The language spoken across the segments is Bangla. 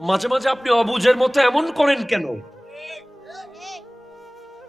মাঝে মাঝে আপনি অবুঝের মতো এমন করেন কেন?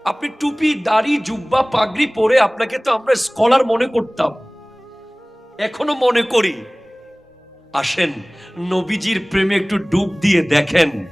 আপনি টুপি, দাড়ি, জুব্বা, পাগড়ি পরে আপনাকে তো আমরা স্কলার মনে করতাম। এখনও মনে করি। আসেন, নবীজির প্রেমে একটু ডুব দিয়ে দেখেন।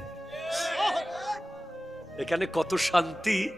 এখানে কত শান্তি,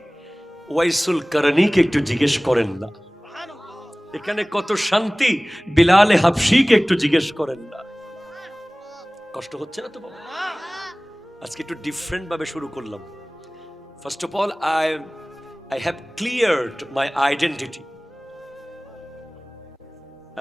ওয়াইসুল করণীকে একটু জিজ্ঞেস করেন না। এখানে কত শান্তি, বিলালে হাফসিকে একটু জিজ্ঞেস করেন না। কষ্ট হচ্ছে না তো বাবা? আজকে একটু ডিফারেন্ট ভাবে শুরু করলাম। First of all I I have cleared my identity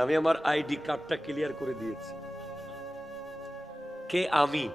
আমি আমার আইডি কার্ডটা ক্লিয়ার করে দিয়েছি। কে আমি?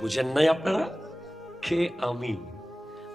বুঝেন নাই আপনারা? কে আমি?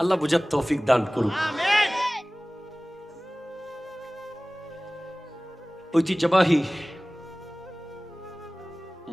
আল্লাহ বুঝার তৌফিক দান করুন ঐতিহ্যবাহী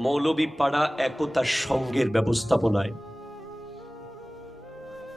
মৌলবী পাড়া একতা সঙ্গের ব্যবস্থাপনায়।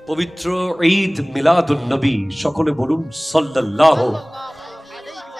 পবিত্র ঈদ মিলাদুল নবী সকলে বলুন সাল্লাল্লাহু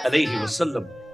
আলাইহি ওয়াসাল্লাম।